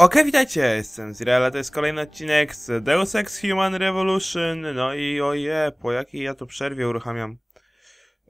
Okej, witajcie, jestem Zirela, to jest kolejny odcinek z Deus Ex Human Revolution, no i oje, po jakiej ja to przerwie uruchamiam.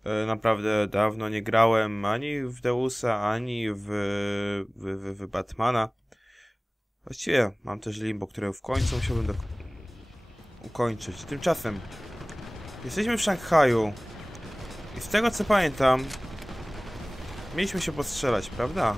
E, naprawdę dawno nie grałem ani w Deusa, ani w, w, w, w Batmana. Właściwie mam też Limbo, które w końcu musiałbym do... ukończyć. Tymczasem, jesteśmy w Szanghaju i z tego co pamiętam, mieliśmy się postrzelać, prawda?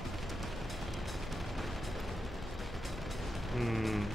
Hmm.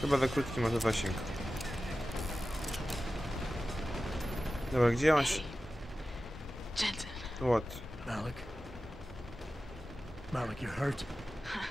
Chyba za krótki może zasięg. Dobra, gdzie ja masz... Jensen, What? Malik? Malik, you're hurt?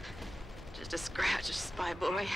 just a scratch, a spy boy.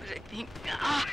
But I think. Ah,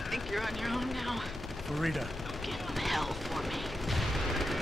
I think you're on your own now. Farida, Get hell for me.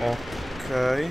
Okej.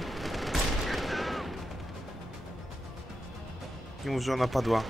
Nie mów, że ona padła.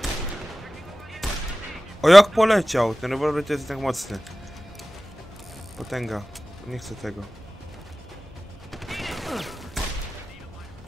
O, jak poleciał! Ten rewolwer to jest tak mocny. Potęga. Nie chcę tego.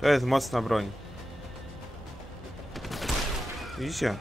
To jest mocna broń. Widzicie?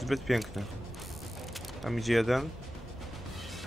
Zbyt piękne. Tam idzie jeden.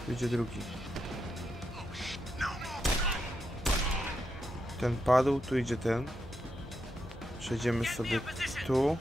Tu idzie drugi. Ten padł, tu idzie ten. Przejdziemy sobie tu.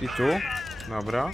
I tu. Dobra.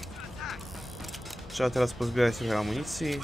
Trzeba teraz pozbierać trochę amunicji.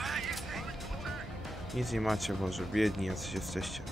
Nic nie macie, Boże, biedni jacyś jesteście.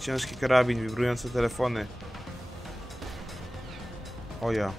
Ciężki karabin, wibrujące telefony. O ja.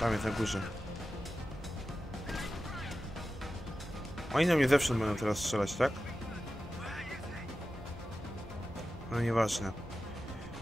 Tam jest na górze. Oni na mnie zewsząd będą teraz strzelać, tak? No nieważne.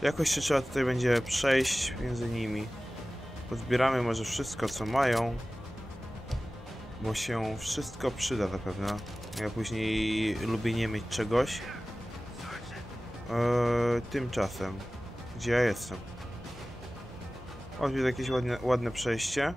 Jakoś się trzeba tutaj będzie przejść między nimi. Pozbieramy może wszystko co mają. Bo się wszystko przyda zapewne. Ja później lubię nie mieć czegoś. Eee, tymczasem. Gdzie ja jestem? O, jakieś ładne, ładne przejście.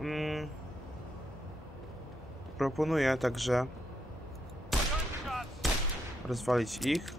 Mm. Proponuję także rozwalić ich.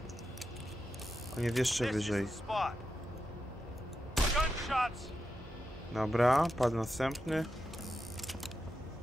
On jest jeszcze wyżej. Dobra, padł następny.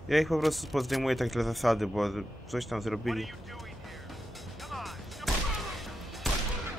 Ja ich po prostu pozdejmuję tak dla zasady, bo coś tam zrobili.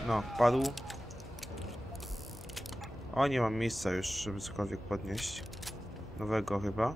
No, padł. O, nie mam miejsca już, żeby cokolwiek podnieść. Nowego chyba.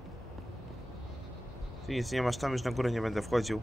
Ty nic nie masz, tam już na górę nie będę wchodził.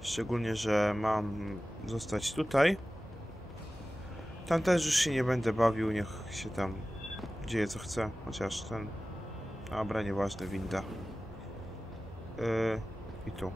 Szczególnie, że mam zostać tutaj. Tam też już się nie będę bawił, niech się tam dzieje co chce. Chociaż ten... Dobra, nieważne, winda. Yy, I tu.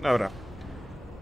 Dobra.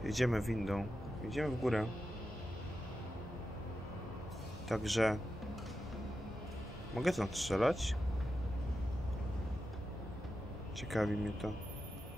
Jedziemy windą. Jedziemy w górę. Także... Mogę tam strzelać? Ciekawi mnie to.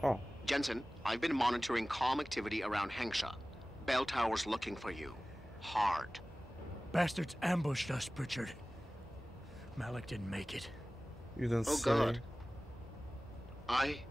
O, Jensen, I've been monitoring calm activity around Hengsha. Bell Tower's looking for you. Hard. bastards ambushed us, Pritchard. Malik didn't make it. you don't Oh, say. God. I...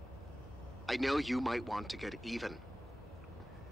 I know you might want to get even.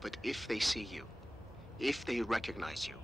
But if they see you, if they recognize you,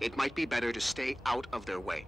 it might be better to stay out of their way.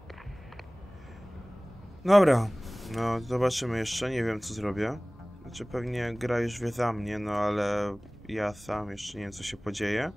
Dobra, no zobaczymy jeszcze, nie wiem co zrobię. Znaczy pewnie gra już wie za mnie, no ale ja sam jeszcze nie wiem co się podzieje.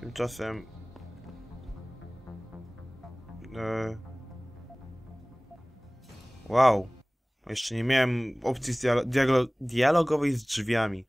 Tymczasem... E... Wow. Jeszcze nie miałem opcji z dialo dialo dialogowej z drzwiami.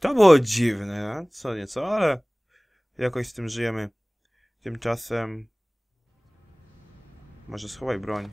To było dziwne, co nieco, ale jakoś z tym żyjemy. Tymczasem... Może schowaj broń.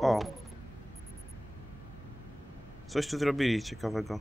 O. Coś tu zrobili ciekawego.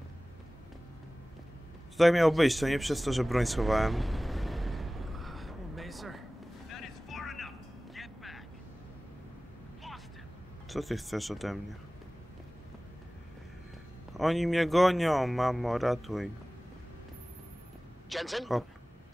Tak miało być, to nie przez to, że broń schowałem. Co ty chcesz ode mnie? Oni mnie gonią, mamo, ratuj. Jensen? Hop.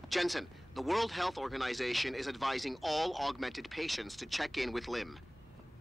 Jensen, the World Health Organization is advising all augmented patients to check in with Lim.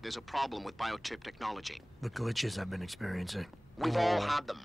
There's a problem with biochip technology. The glitches I've been experiencing. We've all oh. had them.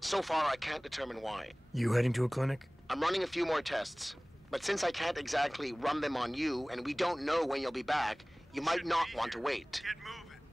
So far, I can't determine why. You heading to a clinic? I'm running a few more tests. But since I can't exactly run them on you, and we don't know when you'll be back, You might not want to wait.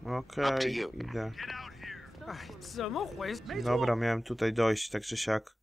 Okej, okay, idę. Dobra, miałem tutaj dojść, tak czy siak.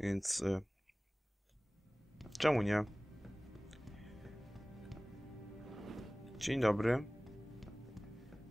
Więc... Y... Czemu nie? Dzień dobry.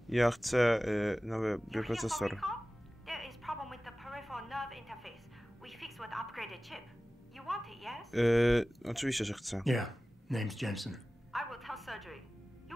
Ja chcę y, nowy bioprocesor. Y, oczywiście, że chcę. Yeah, name's Jensen. I will tell surgery.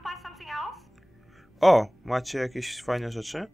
You buy something else? O! Macie jakieś fajne rzeczy?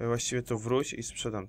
Y, właściwie to wróć i sprzedam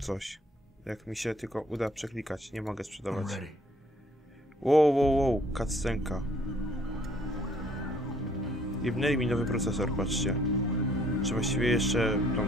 coś. Jak mi się tylko uda przeklikać. Nie mogę sprzedawać. Wow, wow, wow, cutscenka. Jebnęli mi nowy procesor, patrzcie. Czy właściwie jeszcze tą...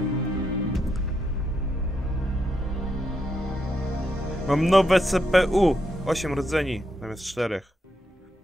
Mam nowe CPU! 8 rdzeni zamiast 4.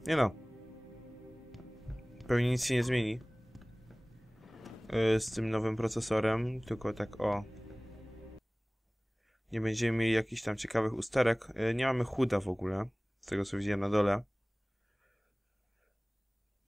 Nie no. Pewnie nic się nie zmieni. E, z tym nowym procesorem, tylko tak o. Nie będziemy mieli jakichś tam ciekawych usterek. E, nie mamy chuda w ogóle, z tego co widziałem na dole.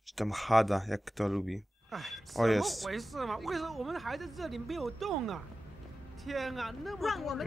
Czy tam hada, jak kto lubi. O jest.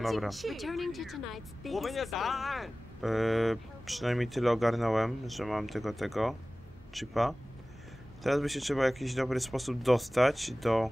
Dobra. Yy, przynajmniej tyle ogarnąłem, że mam tego, tego chipa. Teraz by się trzeba w jakiś dobry sposób dostać do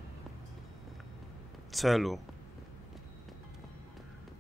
celu.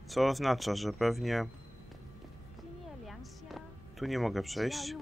Co oznacza, że pewnie... Tu nie mogę przejść.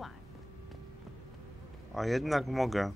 A jednak mogę.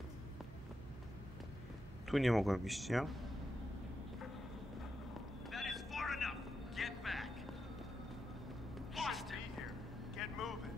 Tu nie mogłem iść, nie?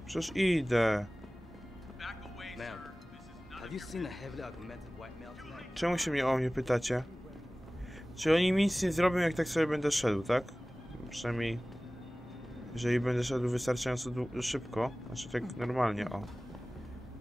Przecież idę. Czemu się mnie o mnie pytacie? Czy oni mi nic nie zrobią, jak tak sobie będę szedł, tak? Przynajmniej... Jeżeli będę szedł wystarczająco szybko, znaczy tak normalnie, o.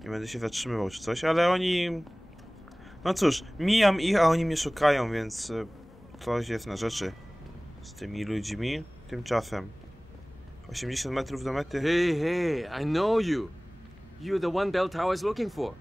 Nie będę się zatrzymywał czy coś, ale oni... No cóż, mijam ich, a oni mnie szukają, więc... y, Coś jest na rzeczy z tymi ludźmi. Tymczasem... 80 metrów do mety. Hey, hey, I know you. You're the one Bell Tower is looking for.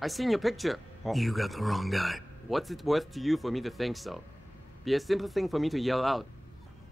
I seen your picture. Oh. You got the wrong guy. What's it worth to you for me to think so? Be a simple thing for me to yell out.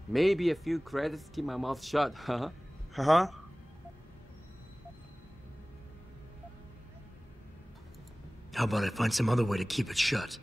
Maybe a few credits keep my mouth shut, huh? Haha. How about I find some other way to keep it shut?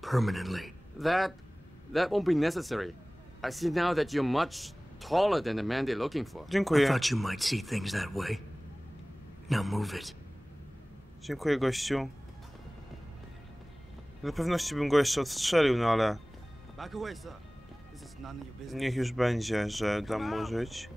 Permanently. That that won't be necessary. I see now that you're much taller than the man they're looking for. I thought you might see things that way. Now move it. Dziękuję gościu. Do pewności bym go jeszcze odstrzelił, no ale... Niech już będzie, że dam mu żyć.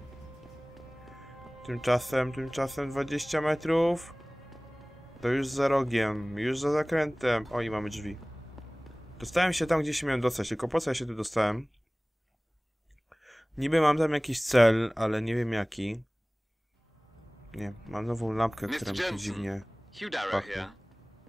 Tymczasem, tymczasem 20 metrów. To już za rogiem, już za zakrętem. O, i mamy drzwi. Dostałem się tam, gdzie się miałem dostać, tylko po co ja się tu dostałem? Niby mam tam jakiś cel, ale nie wiem jaki. Nie, mam nową lampkę, która mi się dziwnie... Hugh Darrow Fuck here.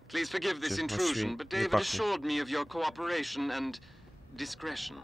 Please forgive this intrusion, but David assured me of your cooperation and discretion.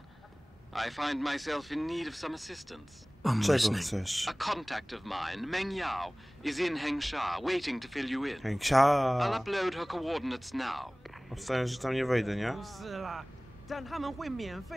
I find myself in need of some assistance. I'm listening. A contact of mine, Meng Yao, is in Hengsha, waiting to fill you in. Hengsha. I'll upload her coordinates now. Obstawiam, że tam nie wejdę, nie?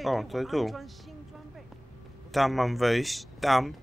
O, to i tu. Tam mam wejść, tam.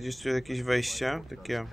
Jest tu jakieś wejście, takie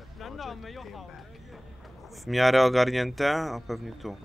w miarę ogarnięte, a pewnie tu.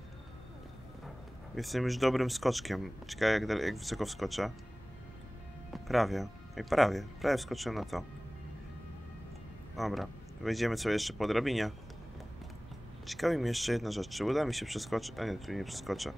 Jestem już dobrym skoczkiem. Ciekawe jak, jak wysoko wskoczę. Prawie. Ej, prawie. Prawie wskoczyłem na to. Dobra. Wejdziemy sobie jeszcze po drabinie. Ciekawi mnie jeszcze jedna rzecz. Czy uda mi się przeskoczyć? A nie, tu nie przeskoczę.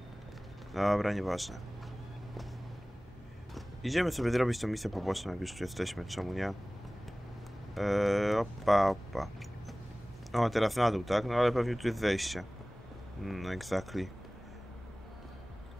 Dobra, nieważne. Idziemy sobie zrobić tą misję poboczną, jak już tu jesteśmy. Czemu nie? Eee, opa, opa. O, teraz na dół, tak? No ale pewnie tu jest zejście. Mm, exactly.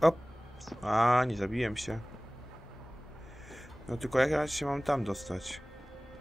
Op. A, nie zabiłem się. No tylko jak ja się mam tam dostać?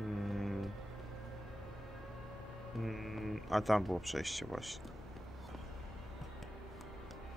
Mm. Mm, a tam było przejście właśnie.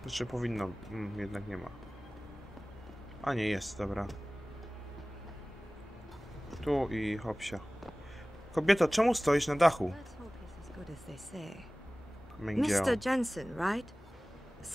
Znaczy powinno... Mm, jednak nie ma. A nie, jest, dobra. Tu i hopsia. Kobieto, czemu stoisz na dachu? Good as they say. Męgieł. Mr. Jensen, right?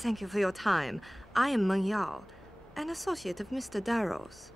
Thank you for your time. I am Meng Yao, an associate of Mr. Darrow's.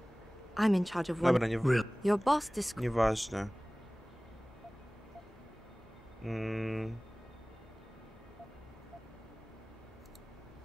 I'm in charge of one. Dobra, nie, Really? Your boss described nieważne. Mm,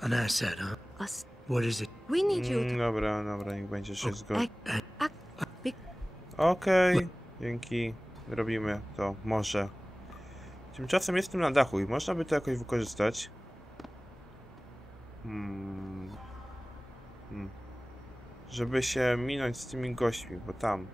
An asset, huh? us. What is it? We need you mm, dobra, dobra, niech będzie się to zgodzi. act, act, be, dzięki. Robimy to, może. Tymczasem jestem na dachu i można by to jakoś wykorzystać. Hmm. Hmm. Żeby się minąć z tymi gośćmi, bo tam,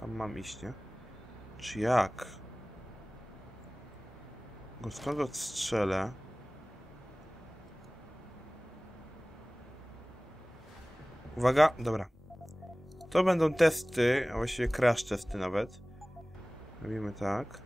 tam mam iść, nie? Czy jak? Go skąd odstrzelę? Uwaga, dobra. To będą testy, a właściwie crash testy nawet. Robimy tak.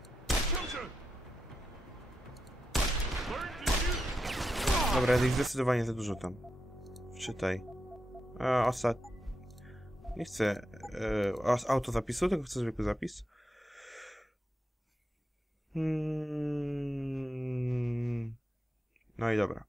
Dobra, jest ich zdecydowanie za dużo tam. Wczytaj. E, ostat... Nie chcę e, os- autozapisu, tylko chcę zwykły zapis. Hmm. No i dobra.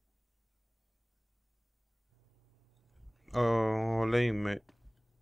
Olejmy.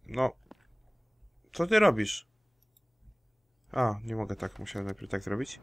No. Co ty robisz? A, nie mogę tak, musiałem najpierw tak zrobić.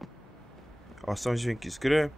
O, są dźwięki z gry.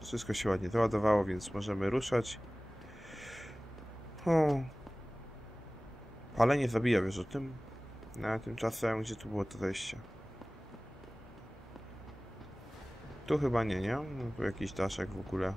Wszystko się ładnie doładowało, więc możemy ruszać. O. Palenie zabija, wiesz o tym? No, a tymczasem, gdzie tu było to wejście? Tu chyba nie, nie? No, tu jakiś daszek w ogóle.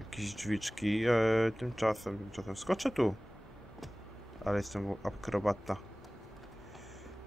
Jakieś drzwiczki. E, tymczasem, tymczasem skoczę tu. Ale jestem akrobata.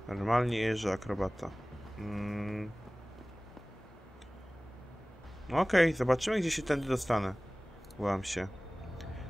Normalnie jeżdżę akrobata. Mm. Okej, zobaczymy gdzie się tędy dostanę. Łam się.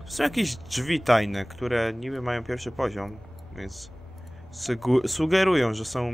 To są jakieś drzwi tajne, które niby mają pierwszy poziom, więc sugerują, że są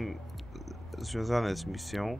związane z misją.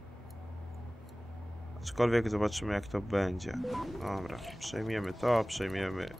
Aczkolwiek zobaczymy jak to będzie. Dobra, przejmiemy to, przejmiemy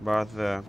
bazę.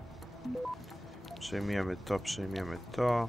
Przejmiemy to, przejmiemy to.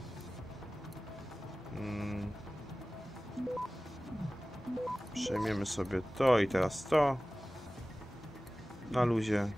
Mm. Przejmiemy sobie to i teraz to. Na luzie.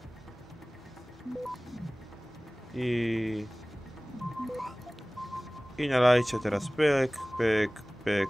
I... I nalajcie teraz pyk, pyk, pyk.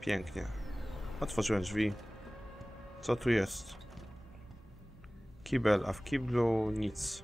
Pięknie. Otworzyłem drzwi. Co tu jest? Kibel, a w kiblu nic.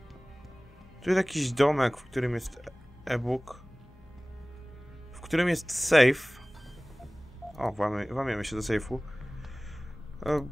Tu jest jakiś domek, w którym jest e-book. W którym jest safe. O, włamiemy się do safe'u. E,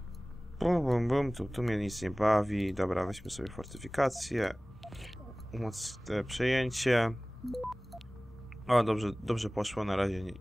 Bum, bum, bum. Tu, tu mnie nic nie bawi. Dobra, weźmy sobie fortyfikację. Umoc e, przejęcie. O, dobrze, dobrze poszło. Na razie nie,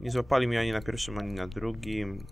nie złapali mnie ani na pierwszym, ani na drugim.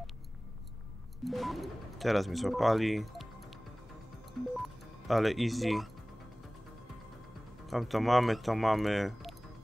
Teraz mnie złapali. Ale easy. Tam to mamy, to mamy.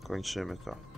Kończymy to.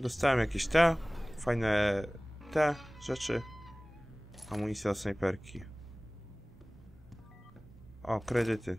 Dostałem jakieś te. Fajne te rzeczy. Amunicja do snajperki. O, kredyty.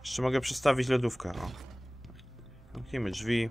Jeszcze mogę przestawić lodówkę. O. Zamknijmy drzwi.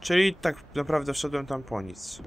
Czyli tak naprawdę wszedłem tam po nic.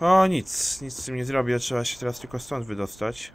O, nic. Nic z tym nie zrobię. Trzeba się teraz tylko stąd wydostać.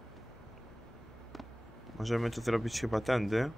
Możemy to zrobić chyba tędy.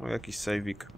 O, jakiś sejwik.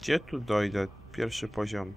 Gdzie tu dojdę? Pierwszy poziom.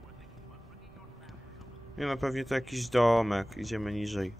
Nie no, pewnie to jakiś domek. Idziemy niżej.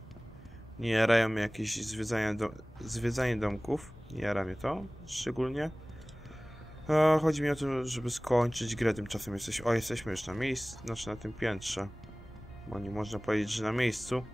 Nie jarają mnie jakieś zwiedzanie, do... zwiedzanie domków. Nie jara mnie to szczególnie. E, chodzi mi o to, żeby skończyć grę. Tymczasem jesteś... O, jesteśmy już na miejscu. Znaczy na tym piętrze. Bo nie można powiedzieć, że na miejscu.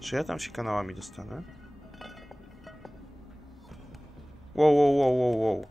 Czy ja tam się kanałami dostanę? Wow, wow, wow, wow, wow.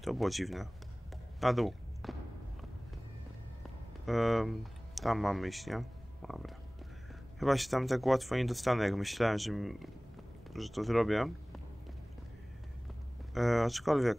To było dziwne. Na dół. Ym, tam mamy iść, nie? Dobra. Chyba się tam tak łatwo nie dostanę, jak myślałem, że, mi- że to zrobię. E, aczkolwiek...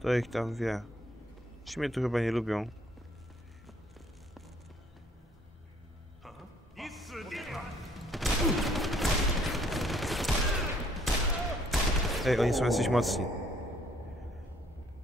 To ich tam wie. Ci mnie tu chyba nie lubią. Ej, oni są jacyś mocni.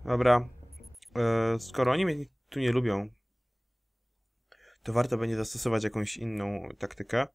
Dobra. E, skoro oni mnie tu nie lubią, to warto będzie zastosować jakąś inną taktykę.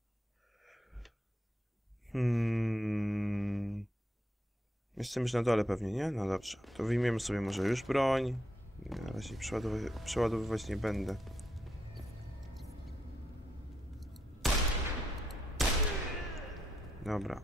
Hmm. Jestem już na dole pewnie, nie? No dobrze. To wyjmiemy sobie może już broń. Na razie przeładowywać, przeładowywać nie będę. Dobra.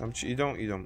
Tam ci idą? Idą.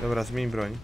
Dobra, zmień broń.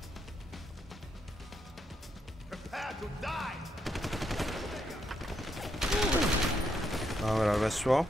Dobra, weszło.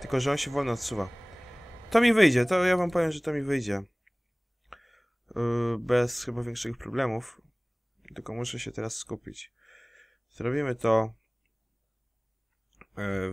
Tylko, że on się wolno odsuwa. To mi wyjdzie, to ja wam powiem, że to mi wyjdzie. Yy, bez chyba większych problemów. Tylko muszę się teraz skupić. Zrobimy to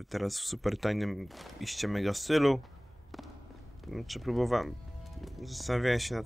teraz w super tajnym iście mega stylu. Czy próbowałem... Zastanawiałem się nad...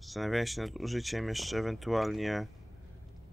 Zastanawiałem się nad użyciem jeszcze ewentualnie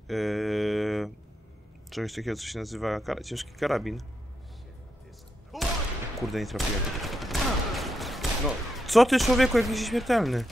yy, czegoś takiego, co się nazywa kar ciężki karabin. Kurde, nie trafiłem. No, co ty człowieku, jakiś śmiertelny?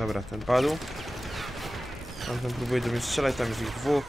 Dobra, ten padł. Tamten próbuje do mnie strzelać, tam jest ich dwóch.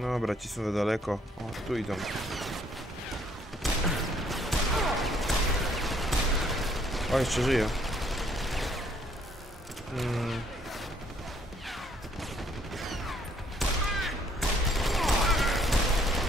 Dobra, ci są za daleko. O, tu idą. O, jeszcze żyje. Hmm.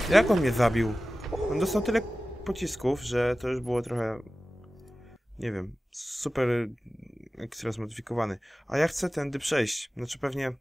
Jak on mnie zabił? On dostał tyle pocisków, że to już było trochę... Nie wiem, super ekstra zmodyfikowany. A ja chcę tędy przejść. Znaczy pewnie...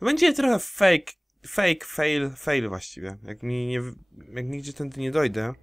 Będzie trochę fake, fake, fail, fail właściwie. Jak mi nie... Jak nigdzie tędy nie dojdę...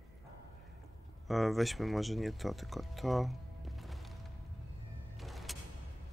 E, Weźmy może nie to, tylko to.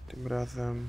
Tym razem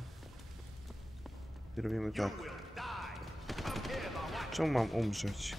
zrobimy tak. Czemu mam umrzeć?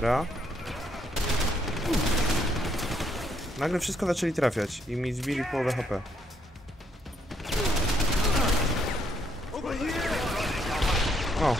Dobra. Nagle wszystko zaczęli trafiać i mi zbili połowę HP. O.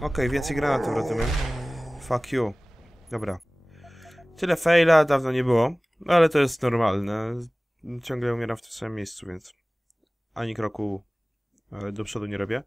Okej, więcej granatów rozumiem. Fuck you. Dobra. Tyle faila dawno nie było, no ale to jest normalne. Ciągle umieram w tym samym miejscu, więc ani kroku e, do przodu nie robię.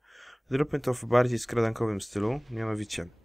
Zróbmy to w bardziej skradankowym stylu, mianowicie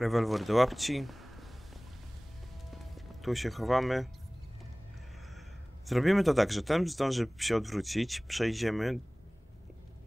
rewolwer do łapci. Tu się chowamy. Zrobimy to tak, że ten zdąży się odwrócić, przejdziemy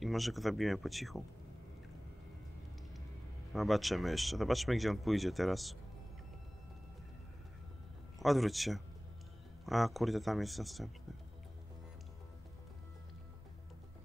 i może go zabijemy po cichu. Zobaczymy jeszcze. Zobaczmy, gdzie on pójdzie teraz. Odwróć się. A, kurde, tam jest następny.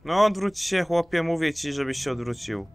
No, odwróć się, chłopie, mówię ci, żebyś się odwrócił.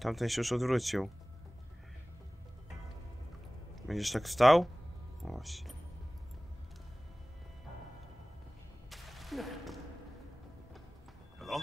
Tamten się już odwrócił. Będziesz tak stał? No właśnie. Hello? O.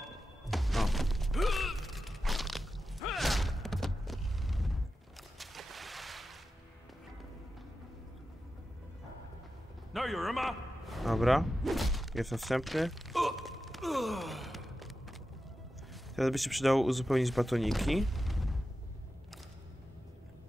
No, Yurima. Dobra. Jest następny. Teraz by się przydało uzupełnić batoniki.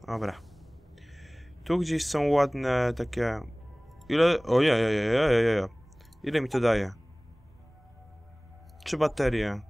Dobra. Tu gdzieś są ładne takie... Ile... Ojej, ojej, ojej, ojej. Ile mi to daje? Trzy baterie.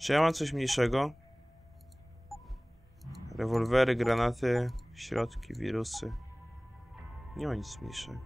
Czy ja mam coś mniejszego? Rewolwery, granaty, środki, wirusy. Nie ma nic mniejszego.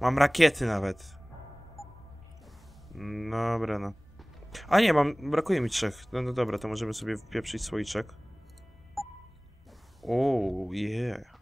Mam rakiety nawet. Dobra, no. A nie, mam, brakuje mi trzech. No, no dobra, to możemy sobie wpieprzyć słoiczek. O, yeah.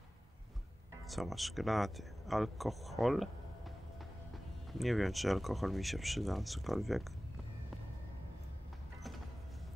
Co masz? Granaty. Alkohol? Nie wiem, czy alkohol mi się przyda, cokolwiek.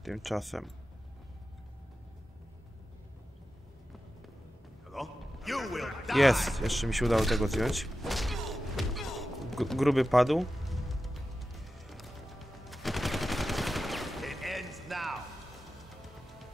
Tymczasem. Jest, jeszcze mi się udało tego zdjąć. G gruby padł.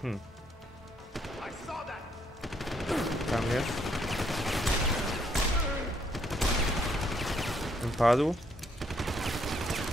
Hmm. Padł.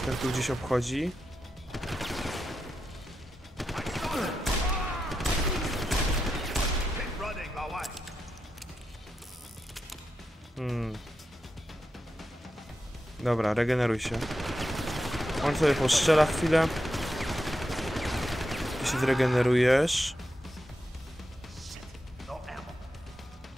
Ten tu gdzieś obchodzi. Hmm. Dobra, regeneruj się. On sobie postrzela chwilę. Ty się zregenerujesz.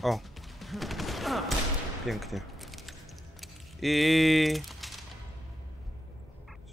O. Pięknie. I...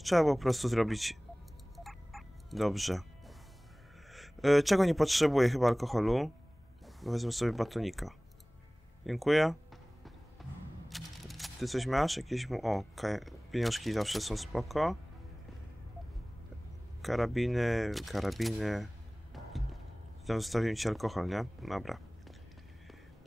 Trzeba po prostu zrobić dobrze. E, czego nie potrzebuję? Chyba alkoholu. Wezmę sobie batonika. Dziękuję. Ty coś masz? Jakieś mu... O, pieniążki zawsze są spoko. Karabiny, karabiny. Tam zostawiłem ci alkohol, nie? Dobra.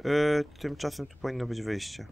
Yy, tymczasem tu powinno być wyjście.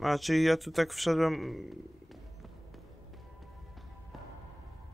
A, czyli ja tu tak wszedłem...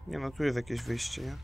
Nie no, tu jest jakieś wyjście, nie?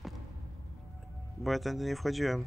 Bo ja tędy nie wchodziłem.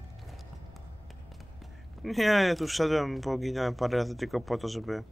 Nie, ja tu wszedłem, poginąłem parę razy tylko po to, żeby...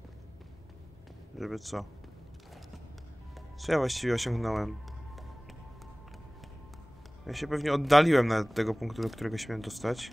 Żeby co? Co ja właściwie osiągnąłem? Ja się pewnie oddaliłem na tego punktu, do którego się dostać.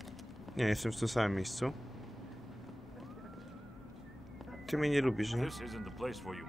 Nie, jestem w tym samym miejscu. Ty mnie nie lubisz, nie?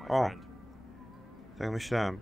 O. Tak myślałem.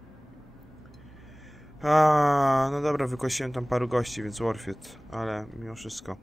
A, no dobra, wykosiłem tam paru gości, więc worth it, ale mimo wszystko.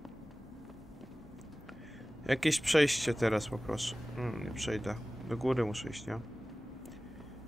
Jakieś przejście teraz poproszę. Mm, nie przejdę. Do góry muszę iść, nie?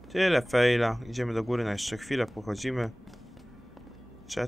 Tyle faila. Idziemy do góry na jeszcze chwilę, pochodzimy. Czy ja...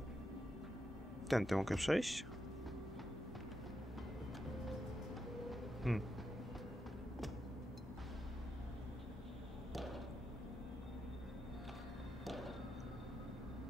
Tędy mogę przejść? Hmm.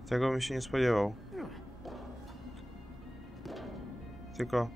Tego bym się nie spodziewał. Tylko...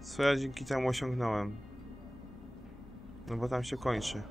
Co ja dzięki temu osiągnąłem? No bo tam się kończy.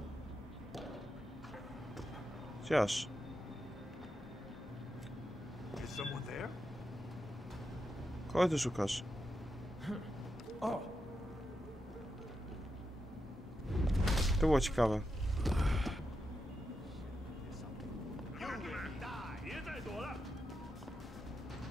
Chociaż... Kogo ty szukasz? To było ciekawe.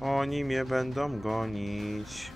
Oni mnie będą gonić.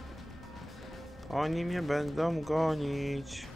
Oni mnie będą gonić.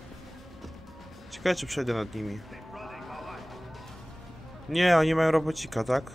Ciekawe, czy przejdę nad nimi. Nie, oni mają robocika, tak?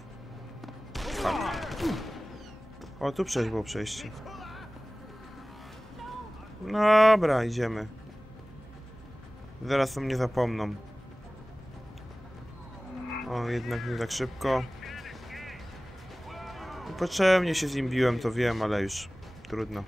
Tak. O, tu przejść było przejście. Dobra, idziemy. Zaraz o mnie zapomną. O, jednak nie tak szybko. Potrzebnie się z nim biłem, to wiem, ale już trudno.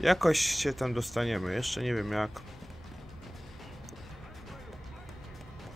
Jakoś się tam dostaniemy, jeszcze nie wiem jak.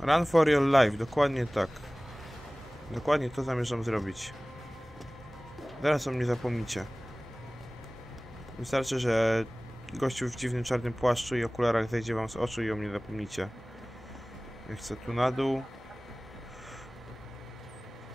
Run for your life, dokładnie tak. Dokładnie to zamierzam zrobić. Zaraz o mnie zapomnicie. Wystarczy, że gościu w dziwnym czarnym płaszczu i okularach zejdzie wam z oczu i o mnie zapomnicie. Ja chcę tu na dół.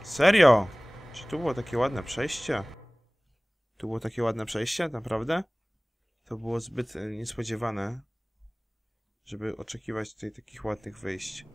Serio? Czy tu było takie ładne przejście? Tu było takie ładne przejście? Naprawdę? To było zbyt e, niespodziewane, żeby oczekiwać tutaj takich ładnych wyjść.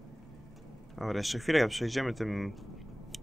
Dobra, jeszcze chwilę przejdziemy tym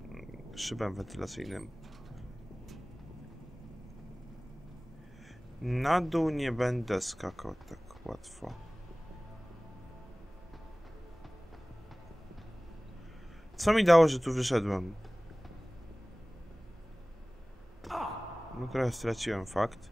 mm, szybem wentylacyjnym. Na dół nie będę skakał tak łatwo. Co mi dało, że tu wyszedłem? No trochę straciłem fakt.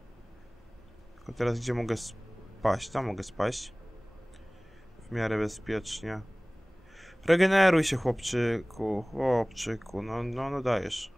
Tylko teraz gdzie mogę spaść? Tam mogę spaść. W miarę bezpiecznie. Regeneruj się chłopczyku, chłopczyku, no, no, no dajesz.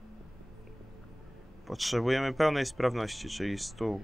Potrzebujemy pełnej sprawności, czyli 100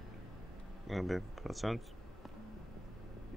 jakby procent.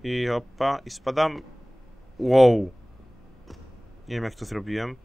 I opa, i spadam. Wow. Nie wiem jak to zrobiłem.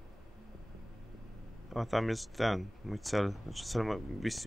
O, tam jest ten, mój cel, znaczy cel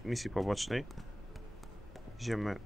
misji pobocznej. Idziemy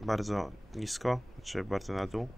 bardzo nisko, znaczy bardzo na dół.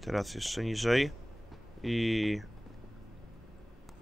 Teraz jeszcze niżej. I...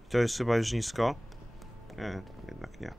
To jest chyba już nisko. Nie, jednak nie.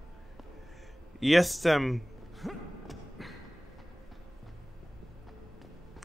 Jestem...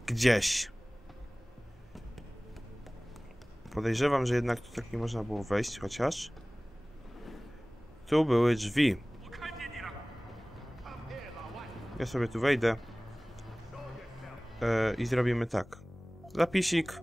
Gdzieś. Podejrzewam, że jednak tu tak nie można było wejść, chociaż... Tu były drzwi. Ja sobie tu wejdę. E, I zrobimy tak. Zapisik.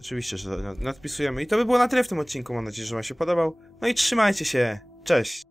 Oczywiście, że na- nadpisujemy. I to by było na tyle w tym odcinku. Mam nadzieję, że Wam się podobał. No i trzymajcie się. Cześć.